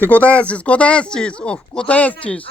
তুই কোথায় আসছিস? কোথায় আসছিস? ও কোথায় আসছিস?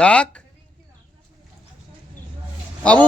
ডাক। বাবু।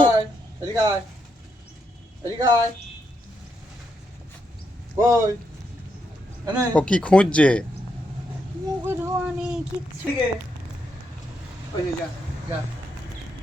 ও কি খুঁজছে?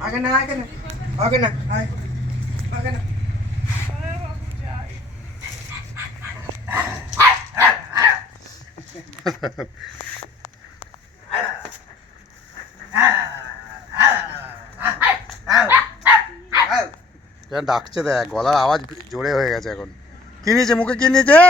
আগে না আগে না আগে না আগে না কেন ডাকছে দেখ, গলার আওয়াজ জোরে হয়ে গেছে এখন। কি নিয়েছে মুখে, কি নিয়েছে?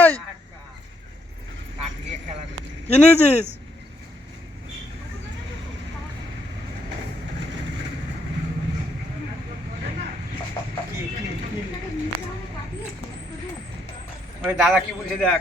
দাদা কি বলছে দেখ?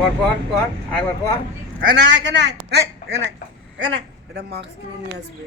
কর কর কর আরেকবার কর। না এখানে আয়, এই, এখানে আয়, এখানে আয়। এটা মাস্ক কিনে নিয়ে আসবে।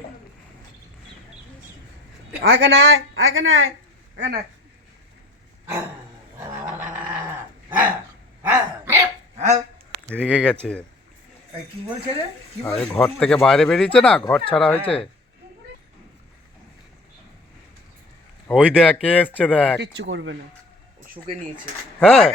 এখানে আয় এখানে আয় এখানে আয়। এদিকে গেছে। এই কি বলছে রে? কি আরে ঘর থেকে বাইরে বেরিয়েছে না? ঘর ছাড়া হয়েছে? ওই দেখ কে এসছে দেখ। কিচ্ছু করবে না। শুকে নিয়েছে। হ্যাঁ।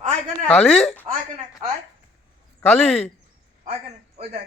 কালি? আয় এখানে আয়, আয়। কালি? আয় এখানে ওই দেখ।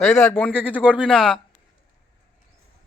এই দেখ বোনকে কিছু করবি না।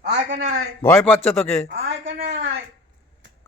আয় এখানে আয়। ভয় পাচ্ছে তোকে। আয় এখানে আয়।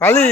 কালি?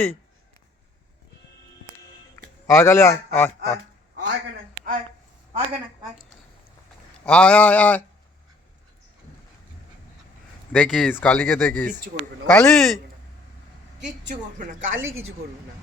আয় কালি আয় আয় আয় আয় আয়। আয় আয় এখানে আয়। আয় আয় আয়। দেখিস কালীকে দেখিস। কালি? কিচ্ছু করবে না কালি কিছু করবে না।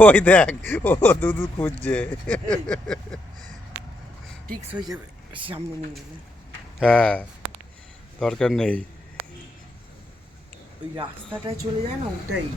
ওই দেখ ও দুধু খুঁজছে। টিক্স হয়ে যাবে সামনে নিয়ে গেলে। হ্যাঁ দরকার নেই। ওই রাস্তাটায় চলে যায় না ওটাই।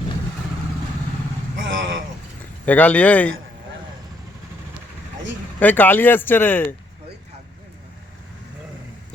এ কালি এই। এই কালি এসছে রে।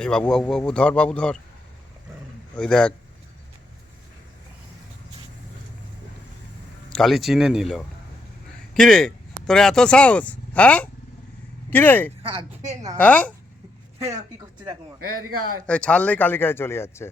এই বাবু বাবু বাবু ধর বাবু ধর। ওই দেখ। কালি চিনে নিল। কিরে? তোর এত সাহস হ্যাঁ? কিরে? হ্যাঁ? হ্যাঁ, এই ছাড়লেই কালিকায় চলে যাচ্ছে।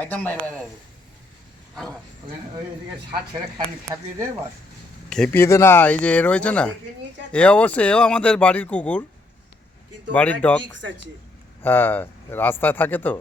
একদম বাই বাই বাই ওইদিকে সাত ছেড়ে খানি খাপিয়ে দে বাস। খেপিয়ে দে না এই যে এ রয়েছে না? এ অবশ্য এও আমাদের বাড়ির কুকুর বাড়ির আছে। হ্যাঁ রাস্তায় থাকে তো।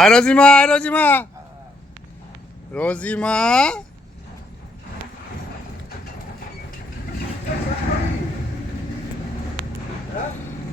আয় রজিমা আয় রজিমা। রজিমা।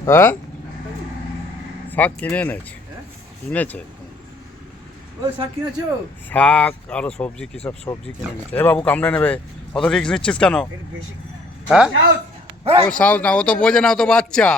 হ্যাঁ? শাক কিনে এনেছে কিনেছে। শাক আরও সবজি কি সব সবজি কিনে নিচ্ছে। এ বাবু কামড়ে নেবে। অত রিক্স নিচ্ছিস কেন? হ্যাঁ? ও সাহস না ও তো বোঝে না ও তো বাচ্চা।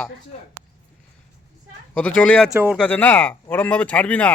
ও তো চলে যাচ্ছে ওর কাছে। না ওরমভাবে ছাড়বি না।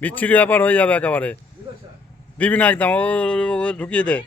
বিচ্ছিরি ব্যাপার হয়ে যাবে একেবারে। দিবি না একদম ও ও ঢুকিয়ে দে।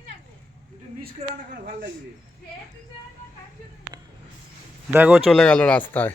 দেখো চলে গেল রাস্তায়।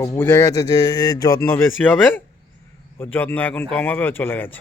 ও বুঝে গেছে যে এই যত্ন বেশি হবে। ওর যত্ন এখন কম হবে ও চলে গেছে।